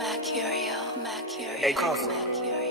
Mercurio, Mercurio, Mercurial.